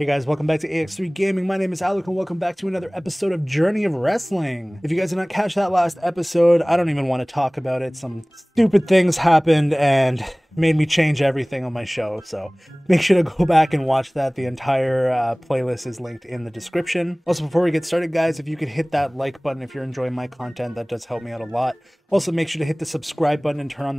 Hey guys, welcome back to AX3 Gaming. My name is Alec and welcome back to another episode of Journey of Wrestling. If you guys did not catch that last episode, I don't even want to talk about it. Some stupid things happened and made me change everything on my show. So make sure to go back and watch that. The entire uh, playlist is linked in the description. Also, before we get started, guys, if you could hit that like button if you're enjoying my content, that does help me out a lot. Also, make sure to hit the subscribe button and turn on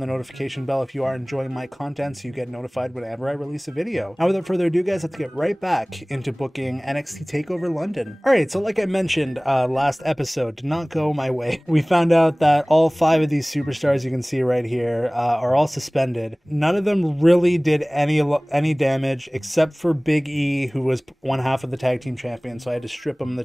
the notification bell if you are enjoying my content so you get notified whenever I release a video. Now, without further ado, guys, let's get right back into booking NXT TakeOver London. All right, so like I mentioned uh, last episode, did not go my way. We found out that all five of these superstars you can see right here uh, are all suspended None of them really did any any damage except for Big E, who was one half of the tag team champion. So I had to strip him the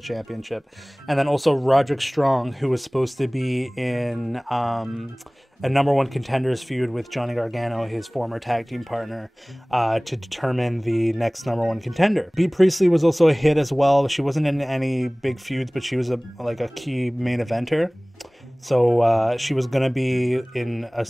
championship, and then also Roderick Strong, who was supposed to be in um, a number one contenders feud with Johnny Gargano, his former tag team partner, uh, to determine the next number one contender. Bea Priestley was also a hit as well. She wasn't in any big feuds, but she was a like a key main eventer. So uh, she was gonna be in a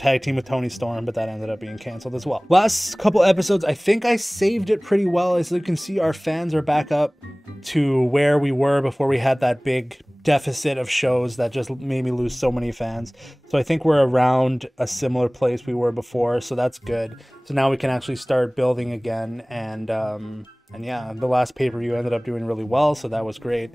tag team with Toni Storm, but that ended up being canceled as well. Last couple episodes, I think I saved it pretty well. As you can see, our fans are back up to where we were before we had that big deficit of shows that just made me lose so many fans. So I think we're around a similar place we were before, so that's good. So now we can actually start building again and um and yeah, the last pay-per-view ended up doing really well, so that was great.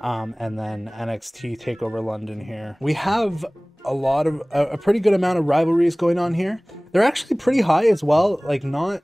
Um, and then NXT Takeover London here. We have a lot of a, a pretty good amount of rivalries going on here. They're actually pretty high as well. Like not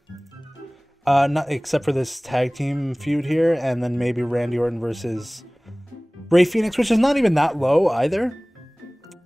uh, not except for this tag team feud here, and then maybe Randy Orton versus Rey Fenix, which is not even that low either.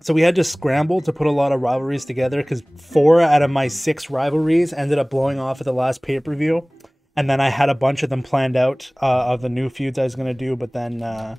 So we had to scramble to put a lot of rivalries together because four out of my six rivalries ended up blowing off at the last pay per view, and then I had a bunch of them planned out uh, of the new feuds I was gonna do, but then uh,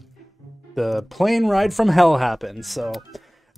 the plane ride from hell happened. So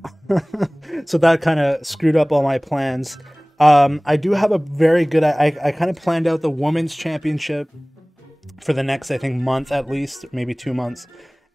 so that kind of screwed up all my plans. Um, I do have a very good. I I kind of planned out the women's championship for the next I think month at least, maybe two months,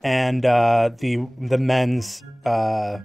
and uh, the the men's uh,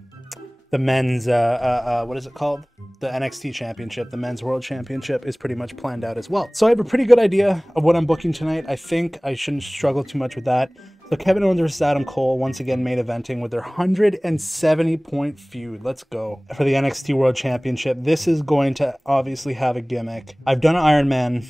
the men's uh, uh, uh, what is it called? The NXT Championship, the men's World Championship is pretty much planned out as well. So I have a pretty good idea of what I'm booking tonight. I think I shouldn't struggle too much with that. So Kevin Owens versus Adam Cole once again main eventing with their 170 point feud. Let's go for the NXT World Championship. This is going to obviously have a gimmick. I've done an Iron Man.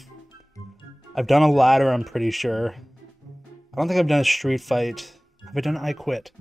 I've done a ladder. I'm pretty sure. I don't think I've done a street fight. Have I done I Quit?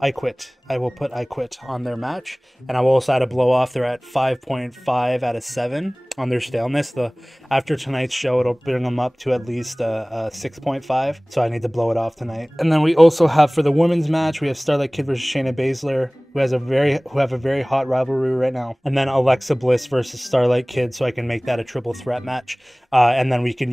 I quit. I will put I quit on their match, and I will also add a blow off. They're at 5.5 out of 7 on their staleness. The after tonight's show, it'll bring them up to at least a, a 6.5. So I need to blow it off tonight. And then we also have for the women's match, we have Starlight Kid versus Shayna Baszler, who has a very who have a very hot rivalry right now. And then Alexa Bliss versus Starlight Kid, so I can make that a triple threat match. Uh, and then we can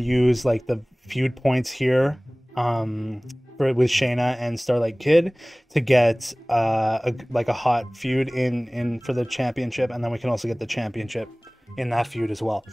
use like the feud points here. Um, with Shayna and Starlight Kid to get uh, a, like a hot feud in in for the championship, and then we can also get the championship in that feud as well.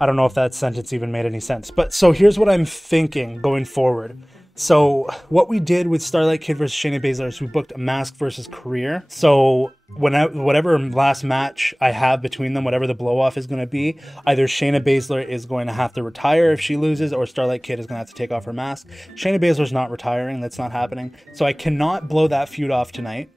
I don't know if that sentence even made any sense, but so here's what I'm thinking going forward. So what we did with Starlight Kid versus Shayna Baszler is we booked a mask versus career. So when I, whatever last match I have between them, whatever the blow off is going to be, either Shayna Baszler is going to have to retire if she loses, or Starlight Kid is going to have to take off her mask. Shayna Baszler's not retiring. That's not happening. So I cannot blow that feud off tonight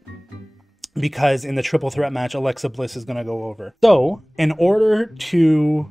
because in the triple threat match, Alexa Bliss is going to go over. So in order to,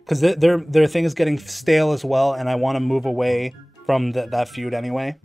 because their their thing is getting stale as well, and I want to move away from the, that feud anyway,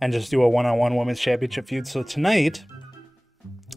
and just do a one-on-one women's championship feud. So tonight,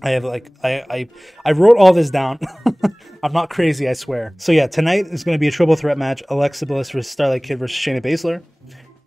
I have like I I, I wrote all this down. I'm not crazy, I swear. So yeah, tonight is going to be a triple threat match: Alexa Bliss versus Starlight Kid versus Shayna Baszler,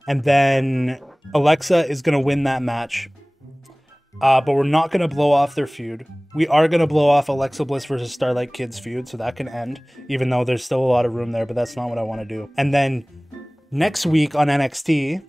and then Alexa is going to win that match. Uh, but we're not going to blow off their feud. We are going to blow off Alexa Bliss versus Starlight Kid's feud, so that can end, even though there's still a lot of room there, but that's not what I want to do. And then Next week on NXT,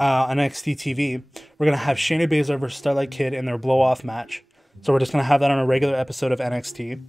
uh, on NXT TV, we're gonna have Shayna Baszler versus Starlight Kid in their blow off match. So we're just gonna have that on a regular episode of NXT.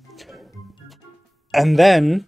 And then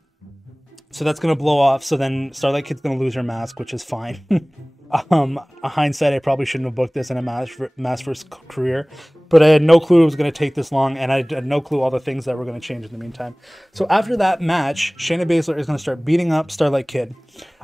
So that's gonna blow off. So then Starlight Kid's gonna lose her mask, which is fine. um, hindsight, I probably shouldn't have booked this in a mask mask first career, but I had no clue it was gonna take this long, and I had no clue all the things that were gonna change in the meantime. So after that match, Shayna Baszler is gonna start beating up Starlight Kid.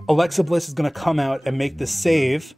Alexa Bliss is gonna come out and make the save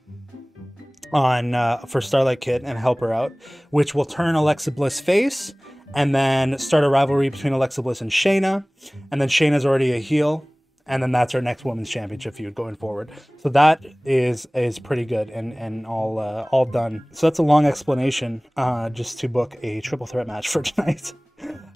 on uh, for Starlight Kid and help her out, which will turn Alexa Bliss face and then start a rivalry between Alexa Bliss and Shayna. And then Shayna's already a heel, and then that's our next women's championship feud going forward. So that is is pretty good and and all uh, all done. So that's a long explanation uh, just to book a triple threat match for tonight.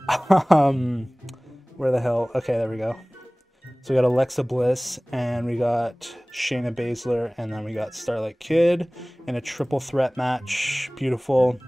um, where the hell? Okay, there we go. So we got Alexa Bliss and we got Shayna Baszler and then we got Starlight Kid in a triple threat match. Beautiful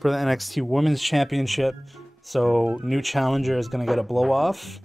for the NXT Women's Championship. So new challenger is going to get a blow off.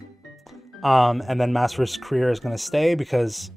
Um, and then Master's career is going to stay because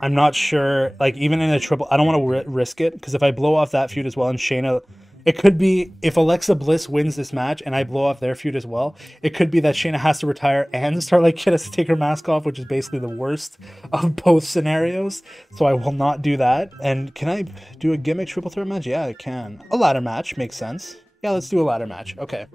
I'm not sure. Like even in a triple, I don't want to risk it because if I blow off that feud as well and Shayna it could be if Alexa Bliss wins this match and I blow off their feud as well, it could be that Shayna has to retire and Starlight Kid has to take her mask off, which is basically the worst of both scenarios. So I will not do that. And can I do a gimmick triple threat match? Yeah, I can. A ladder match makes sense. Yeah, let's do a ladder match. Okay.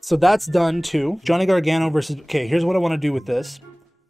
So that's done too. Johnny Gargano versus. Okay, here's what I want to do with this.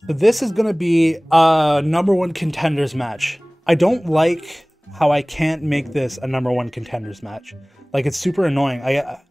This is going to be a number one contenders match. I don't like how I can't make this a number one contenders match. Like it's super annoying. I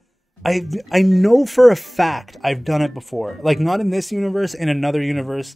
I I know for a fact I've done it before. Like not in this universe, in another universe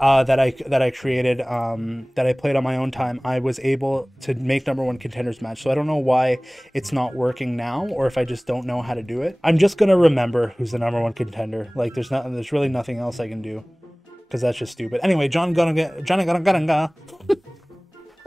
uh, that I that I created um, that I played on my own time. I was able to make number one contenders match. So I don't know why it's not working now, or if I just don't know how to do it. I'm just gonna remember who's the number one contender. Like there's not there's really nothing else I can do because that's just stupid. Anyway, John Gunnagan, Johnny Gunnagan.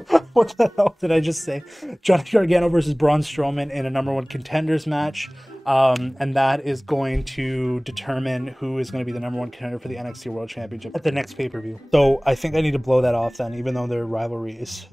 what the hell did I just say? Johnny Gargano versus Braun Strowman in a number one contenders match. Um, and that is going to determine who is going to be the number one contender for the NXT World Championship at the next pay per view. So I think I need to blow that off then, even though their rivalry is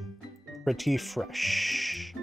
pretty fresh.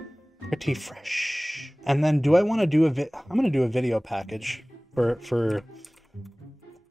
Pretty fresh. And then do I want to do a vi- I'm going to do a video package for for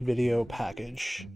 video package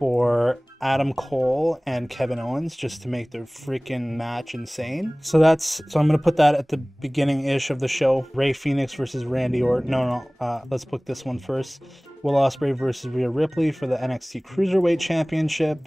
for Adam Cole and Kevin Owens just to make their freaking match insane. So that's so I'm gonna put that at the beginning ish of the show. Rey Fenix versus Randy Orton. No, no. Uh, let's book this one first. Will Ospreay versus Rhea Ripley for the NXT Cruiserweight Championship.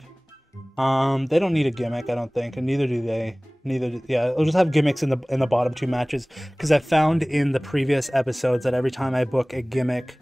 Um, they don't need a gimmick, I don't think, and neither do they. Neither, yeah. I'll just have gimmicks in the in the bottom two matches because I found in the previous episodes that every time I book a gimmick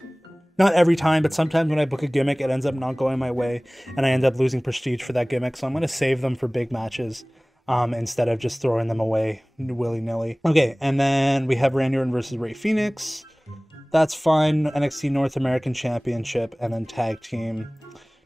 not every time, but sometimes when I book a gimmick, it ends up not going my way, and I end up losing prestige for that gimmick. So I'm going to save them for big matches um, instead of just throwing them away willy nilly. Okay, and then we have Randy Orton versus Rey Fenix. That's fine. NXT North American Championship, and then tag team,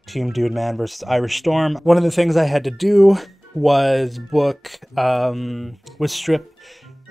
Team Dude Man versus Irish Storm. One of the things I had to do was book, um, was strip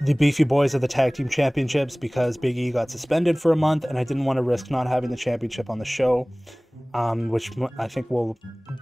the Beefy Boys of the Tag Team Championships because Big E got suspended for a month, and I didn't want to risk not having the championship on the show, um, which I think will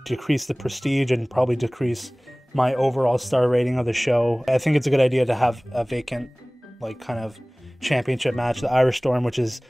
decrease the prestige and probably decrease my overall star rating of the show. I think it's a good idea to have a vacant, like, kind of championship match. The Irish Storm, which is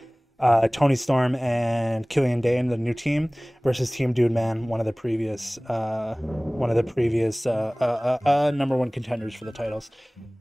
uh, Toni Storm and Killian Dain, the new team, versus Team Dude Man, one of the previous, uh, one of the previous uh, uh, uh, uh, number one contenders for the titles.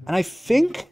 And I think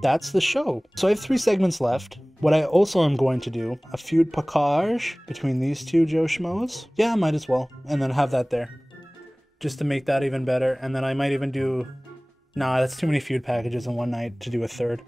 that's the show. So I have three segments left. What I also am going to do, a feud package between these two Joe Schmoes. Yeah, might as well. And then have that there. Just to make that even better. And then I might even do... Nah, that's too many feud packages in one night to do a third.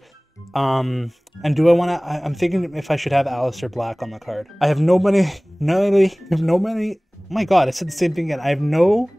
Um, and do I want to? I'm thinking if I should have Aleister Black on the card. I have nobody, nobody, nobody. Oh my God, I said the same thing again. I have no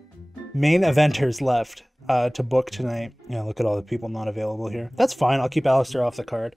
main eventers left uh, to book tonight. Yeah, look at all the people not available here. That's fine. I'll keep Aleister off the card.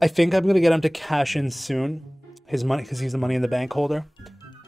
I think I'm gonna get him to cash in soon. His money, because he's the money in the bank holder.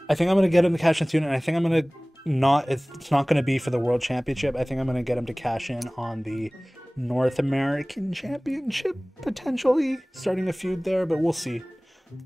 I think I'm gonna get him to cash in soon, and I think I'm gonna not. It's not gonna be for the world championship. I think I'm gonna get him to cash in on the North American Championship, potentially starting a feud there, but we'll see.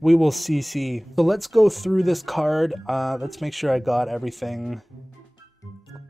We will see. See. So let's go through this card. Uh, let's make sure I got everything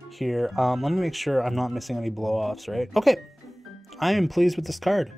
here. Um, let me make sure I'm not missing any blow-offs, right? Okay. I am pleased with this card.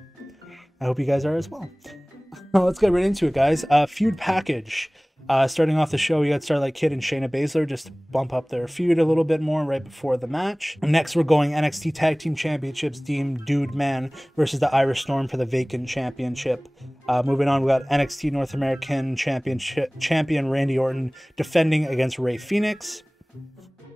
I hope you guys are as well. let's get right into it, guys. Uh, feud package. Uh, starting off the show, we got Starlight Kid and Shayna Baszler just to bump up their feud a little bit more right before the match. Next, we're going NXT Tag Team Championships, Team Dude Man versus the Irish Storm for the vacant championship. Uh, moving on, we got NXT North American Championship champion Randy Orton defending against Rey Fenix.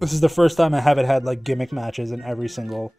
This is the first time I haven't had like gimmick matches in every single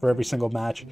for every single match.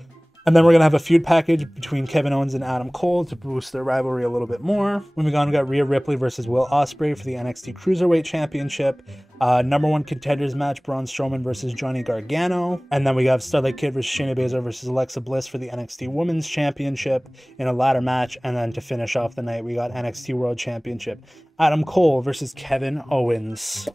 And then we're going to have a feud package between Kevin Owens and Adam Cole to boost their rivalry a little bit more. Moving on, we got Rhea Ripley versus Will Ospreay for the NXT Cruiserweight Championship. Uh, number one contenders match, Braun Strowman versus Johnny Gargano. And then we have Starlight Kid versus Shayna Baszler versus Alexa Bliss for the NXT Women's Championship in a ladder match. And then to finish off the night, we got NXT World Championship, Adam Cole versus Kevin Owens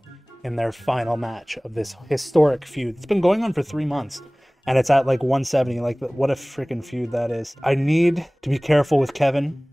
in their final match of this historic feud. It's been going on for three months and it's at like 170. Like, what a freaking feud that is. I need to be careful with Kevin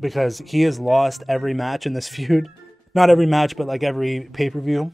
because he has lost every match in this feud. Not every match, but like every pay per view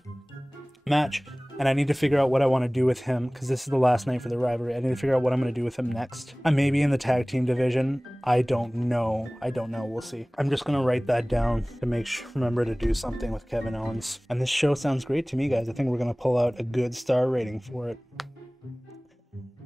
match. And I need to figure out what I want to do with him because this is the last night for the rivalry. I need to figure out what I'm going to do with him next. I may be in the tag team division. I don't know. I don't know. We'll see. I'm just going to write that down to make sure, remember to do something with Kevin Owens. And this show sounds great to me, guys. I think we're going to pull out a good star rating for it.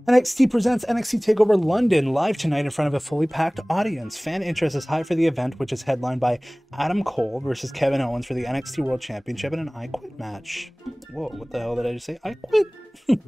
NXT presents NXT TakeOver London live tonight in front of a fully packed audience. Fan interest is high for the event, which is headlined by Adam Cole versus Kevin Owens for the NXT World Championship in an I Quit match. Whoa, what the hell did I just say? I Quit?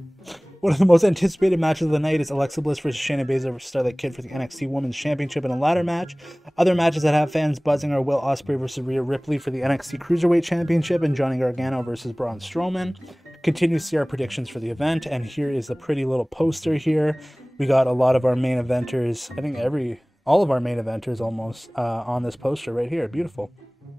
One of the most anticipated matches of the night is Alexa Bliss versus Shayna Baszler versus Starlight Kid for the NXT Women's Championship in a ladder match. Other matches that have fans buzzing are Will Ospreay versus Rhea Ripley for the NXT Cruiserweight Championship and Johnny Gargano versus Braun Strowman continue to see our predictions for the event. And here is a pretty little poster here. We got a lot of our main eventers, I think every, all of our main eventers almost uh, on this poster right here. Beautiful.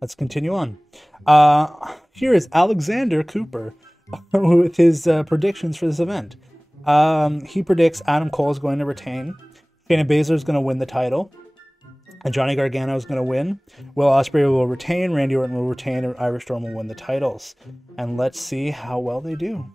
Let's continue on. Uh, here is Alexander Cooper with his uh, predictions for this event. Um, he predicts Adam Cole is going to retain. Shayna Baszler is going to win the title. And Johnny Gargano is going to win. Will Ospreay will retain. Randy Orton will retain. And Irish Storm will win the titles. And let's see how well they do.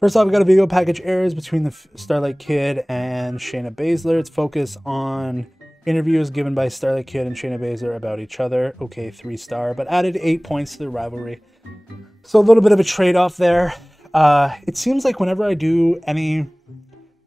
First off, we got a video package airs between the Starlight Kid and Shayna Baszler. It's focused on interviews given by Starlight Kid and Shayna Baszler about each other. Okay, three star, but added eight points to the rivalry. So a little bit of a trade off there. Uh, it seems like whenever I do any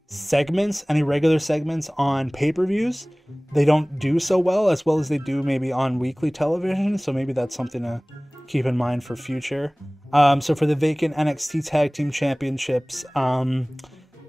segments, any regular segments on pay per views, they don't do so well as well as they do maybe on weekly television. So maybe that's something to keep in mind for future. Um, so for the vacant NXT Tag Team Championships, um,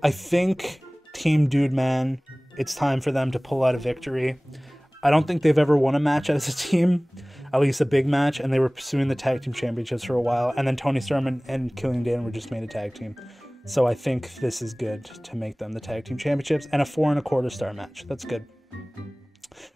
I think Team Dude Man, it's time for them to pull out a victory. I don't think they've ever won a match as a team, at least a big match, and they were pursuing the tag team championships for a while. And then Toni Storm and, and Killian Dain were just made a tag team. So I think this is good to make them the tag team championships and a four and a quarter star match. That's good.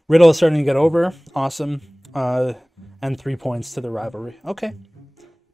Riddle is starting to get over. Awesome. Uh, and three points to the rivalry. Okay.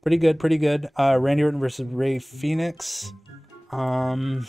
Pretty good, pretty good. Uh, Randy Orton versus Rey Fenix. Um,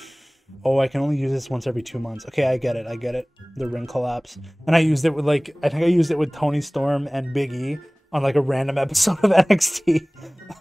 oh, I can only use this once every two months. Okay, I get it. I get it. The ring collapse. And I used it with like, I think I used it with Toni Storm and Big E on like a random episode of NXT.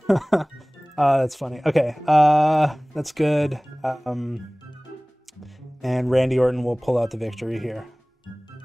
Uh, that's funny. Okay, uh, that's good. Um, and Randy Orton will pull out the victory here.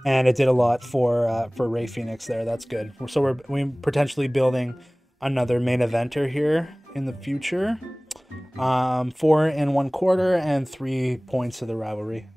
And it did a lot for uh, for Rey Fenix there. That's good. So we're we potentially building another main eventer here in the future. Um, four and one quarter and three points to the rivalry.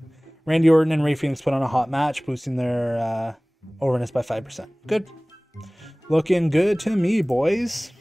Randy Orton and Rey Fenix put on a hot match, boosting their uh, overness by five percent. Good. Looking good to me, boys.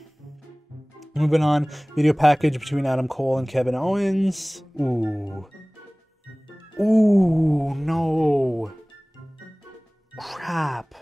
Moving on, video package between Adam Cole and Kevin Owens. Ooh. Ooh, no. Crap.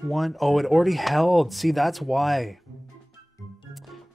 One, oh, it already held. See, that's why.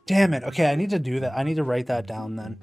Damn it. Okay, I need to do that. I need to write that down then.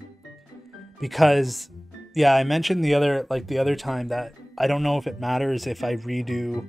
Because, yeah, I mentioned the other, like the other time that I don't know if it matters if I redo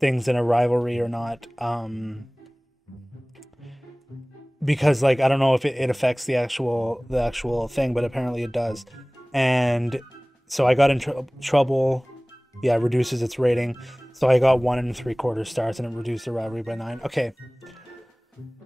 things in a rivalry or not. Um, because like I don't know if it, it affects the actual the actual thing, but apparently it does. And so I got in tr- trouble. Yeah, it reduces its rating. So I got one and three quarter stars, and it reduced the rivalry by nine. Okay.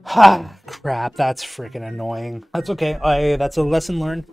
Ha! Crap, that's freaking annoying. That's okay. I that's a lesson learned.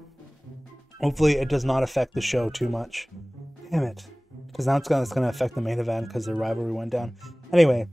Hopefully, it does not affect the show too much. Damn it. because now it's gonna, it's gonna affect the main event because their rivalry went down. Anyway,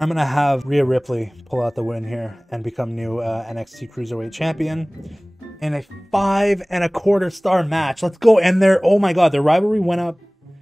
I'm gonna have Rhea Ripley pull out the win here and become new uh, NXT Cruiserweight Champion in a five and a quarter star match. Let's go. And their oh my god, their rivalry went up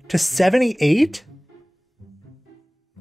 to 78.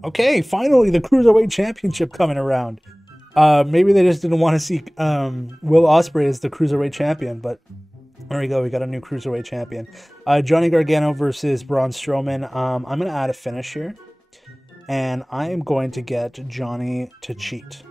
Okay, finally the Cruiserweight Championship coming around. Uh, maybe they just didn't want to see um, Will Ospreay as the Cruiserweight Champion, but there we go. We got a new Cruiserweight Champion. Uh, Johnny Gargano versus Braun Strowman. Um, I'm going to add a finish here and I am going to get Johnny to cheat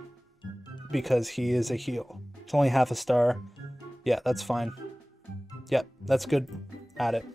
because he is a heel. It's only half a star. Yeah, that's fine. Yep, that's good. Add it.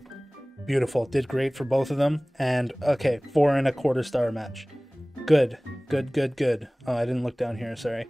Beautiful. Did great for both of them. And okay, four and a quarter star match. Good. Good, good, good. Oh, I didn't look down here. Sorry.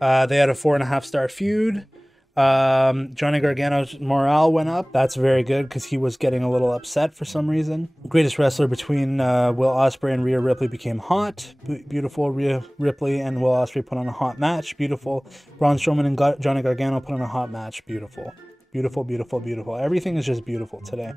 Uh, they had a four and a half star feud. Um, Johnny Gargano's morale went up. That's very good because he was getting a little upset for some reason. Greatest wrestler between uh, Will Ospreay and Rhea Ripley became hot. B- beautiful. Rhea Ripley and Will Ospreay put on a hot match. Beautiful. Braun Strowman and Johnny Gargano put on a hot match. Beautiful. Beautiful, beautiful, beautiful. Everything is just beautiful today.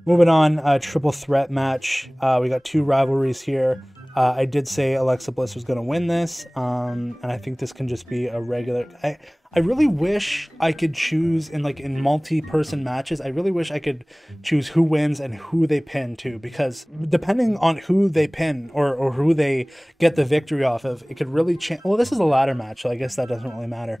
Moving on, uh, triple threat match. Uh, we got two rivalries here. Uh, I did say Alexa Bliss was going to win this, um, and I think this can just be a regular. I I really wish I could choose in like in multi-person matches. I really wish I could choose who wins and who they pin to, because depending on who they pin or or who they get the victory off of, it could really change. Well, this is a ladder match, so I guess that doesn't really matter.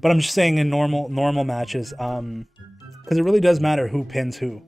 But I'm just saying in normal normal matches, um, because it really does matter who pins who.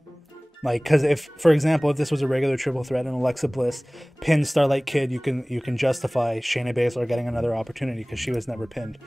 Like, because if, for example, if this was a regular triple threat and Alexa Bliss pinned Starlight Kid, you can you can justify Shayna Baszler getting another opportunity because she was never pinned,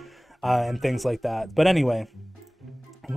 uh, and things like that. But anyway,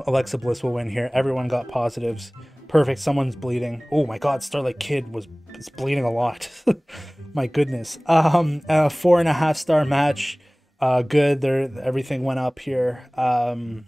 Alexa Bliss will win here. Everyone got positives. Perfect. Someone's bleeding. Oh my God, Starlight Kid was is bleeding a lot. my goodness. Um, a four and a half star match. Uh, good. There, everything went up here. Um,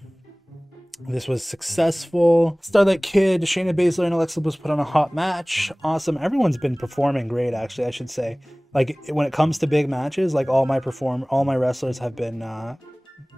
this was successful. Starlight Kid, Shayna Baszler, and Alexa Bliss put on a hot match. Awesome. Everyone's been performing great, actually. I should say. Like when it comes to big matches, like all my perform, all my wrestlers have been uh,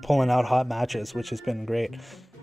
pulling out hot matches, which has been great.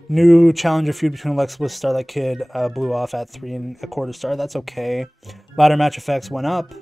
New challenger feud between Alexa Bliss and Starlight Kid uh, blew off at three and a quarter star. That's okay. Ladder match effects went up.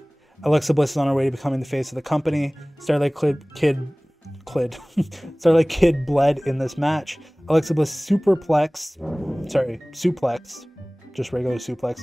Alexa Bliss is on her way to becoming the face of the company. Starlight Kid, Kid. Starlight Kid bled in this match. Alexa Bliss superplex, sorry, suplex, just regular suplex.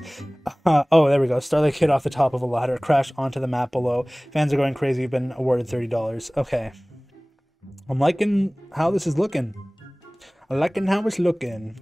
Uh, oh, there we go. Starlight Kid off the top of a ladder, crashed onto the mat below. Fans are going crazy. You've been awarded $30. Okay. I'm liking how this is looking. I'm liking how it's looking.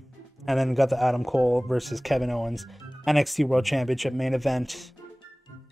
And then got the Adam Cole versus Kevin Owens NXT World Championship main event.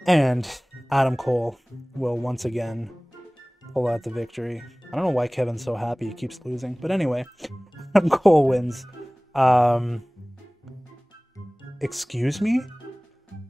And Adam Cole will once again pull out the victory. I don't know why Kevin's so happy he keeps losing. But anyway, Adam Cole wins. Um, excuse me?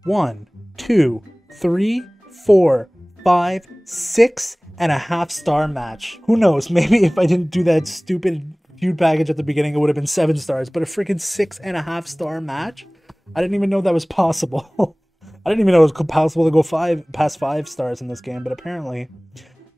One, two, three, four, five, six and a half star match. Who knows? Maybe if I didn't do that stupid feud package at the beginning, it would have been seven stars. But a freaking six and a half star match? I didn't even know that was possible. I didn't even know it was possible to go five past five stars in this game, but apparently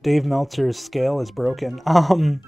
Dave Meltzer's scale is broken. Um,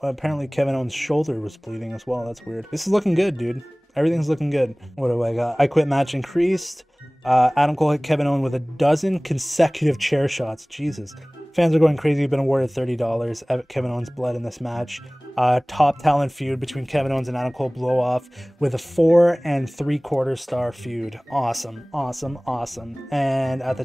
apparently Kevin Owens' shoulder was bleeding as well. That's weird. This is looking good, dude. Everything's looking good. What do I got? I quit match increased. Uh, Adam Cole hit Kevin Owens with a dozen consecutive chair shots. Jesus. Fans are going crazy. You've been awarded $30. Kevin Owens bled in this match. Uh, top talent feud between Kevin Owens and Adam Cole blow off with a four and three quarter star feud. Awesome, awesome, awesome. And at the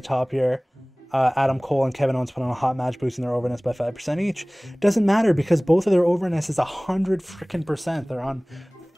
top here, uh, Adam Cole and Kevin Owens put on a hot match, boosting their overness by 5% each. Doesn't matter because both of their overness is 100 freaking percent. They're on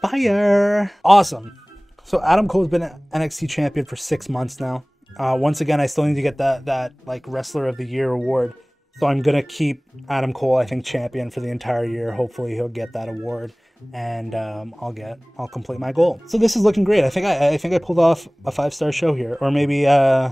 fire. Awesome. So Adam Cole's been an NXT champion for six months now. Uh, once again, I still need to get that that like wrestler of the year award. So I'm gonna keep Adam Cole, I think, champion for the entire year. Hopefully, he'll get that award, and um, I'll get I'll complete my goal. So this is looking great. I think I I think I pulled off a five star show here, or maybe uh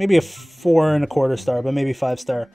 maybe a four and a quarter star, but maybe five star.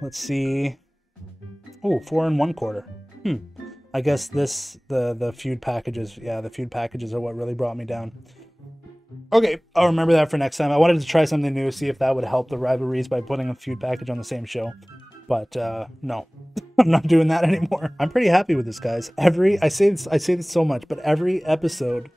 Let's see. Oh, four and one quarter. Hmm. I guess this the the feud packages. Yeah, the feud packages are what really brought me down. Okay, I'll remember that for next time. I wanted to try something new, see if that would help the rivalries by putting a feud package on the same show. But uh, no, I'm not doing that anymore. I'm pretty happy with this, guys. Every I say this, I say this so much, but every episode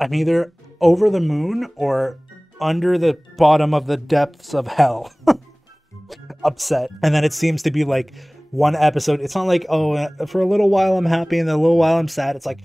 I'm either over the moon or under the bottom of the depths of hell. Upset. And then it seems to be like one episode. It's not like, oh, uh, for a little while I'm happy and then a little while I'm sad. It's like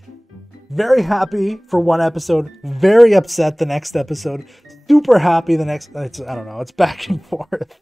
very happy for one episode, very upset the next episode, super happy the next. It's, I don't know. It's back and forth.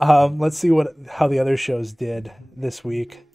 Um, let's see what how the other shows did this week.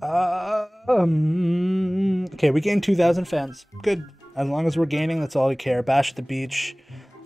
Uh, um, okay, we gained 2,000 fans. Good. As long as we're gaining, that's all we care. Bash at the Beach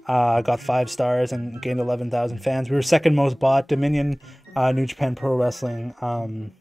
uh, got five stars and gained 11,000 fans. We were second most bought. Dominion, uh, New Japan Pro Wrestling, um,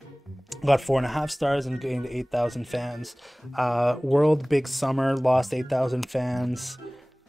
got four and a half stars and gained 8,000 fans. Uh, World Big Summer lost 8,000 fans.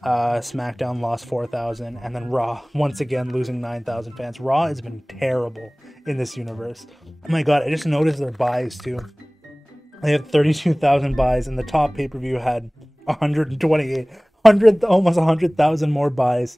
Uh, SmackDown lost 4,000. And then Raw, once again, losing 9,000 fans. Raw has been terrible in this universe. Oh my god, I just noticed their buys too. They had 32,000 buys, and the top pay per view had 128, 100, almost a 100,000 more buys.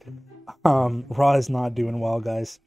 Um, Raw is not doing well, guys.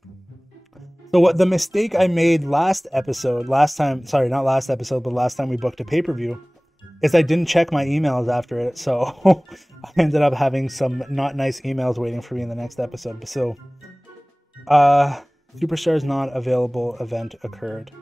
So what the mistake I made last episode, last time, sorry, not last episode, but last time we booked a pay per view, is I didn't check my emails after it. So I ended up having some not nice emails waiting for me in the next episode. So, uh, Superstars not available event occurred.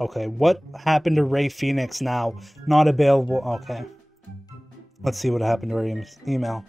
Okay, what happened to Rey Fenix now? Not available. Okay. Let's see what happened to her email.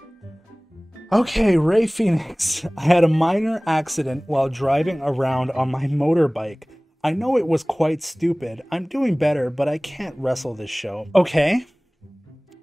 Okay, Rey Fenix. I had a minor accident while driving around on my motorbike. I know it was quite stupid. I'm doing better, but I can't wrestle this show. Okay.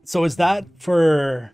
So is that for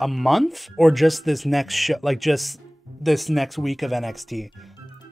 a month or just this next show? Like just this next week of NXT?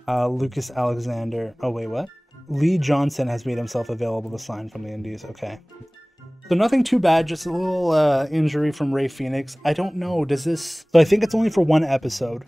Uh, Lucas Alexander. Oh, wait, what? Lee Johnson has made himself available to sign from the Indies. Okay. So nothing too bad, just a little uh, injury from Rey Fenix. I don't know. Does this? So I think it's only for one episode.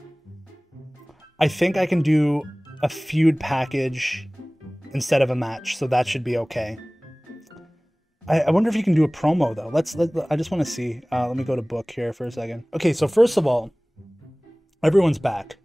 I think I can do a feud package instead of a match, so that should be okay. I, I wonder if you can do a promo though. Let's. Let, I just want to see. Uh, let me go to book here for a second. Okay, so first of all, everyone's back.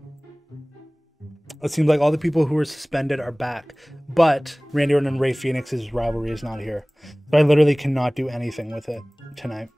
It seems like all the people who were suspended are back, but Randy Orton and Rey Fenix's rivalry is not here. So I literally cannot do anything with it tonight.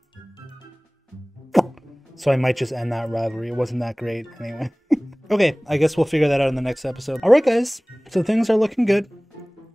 So I might just end that rivalry. It wasn't that great anyway. okay, I guess we'll figure that out in the next episode. All right, guys. So things are looking good.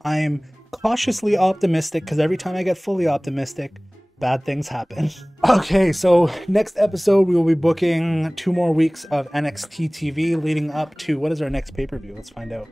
I'm cautiously optimistic because every time I get fully optimistic, bad things happen. Okay, so next episode we will be booking two more weeks of NXT TV leading up to what is our next pay-per-view? Let's find out.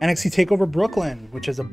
NXT Takeover Brooklyn, which is a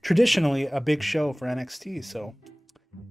traditionally a big show for NXT. So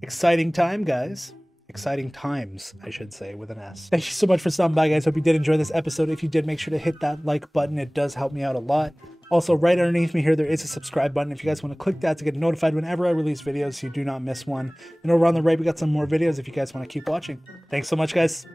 exciting time, guys. Exciting times, I should say, with an S. Thank you so much for stopping by, guys. Hope you did enjoy this episode. If you did, make sure to hit that like button. It does help me out a lot. Also, right underneath me here, there is a subscribe button. If you guys want to click that to get notified whenever I release videos, so you do not miss one. And over on the right, we got some more videos if you guys want to keep watching. Thanks so much, guys.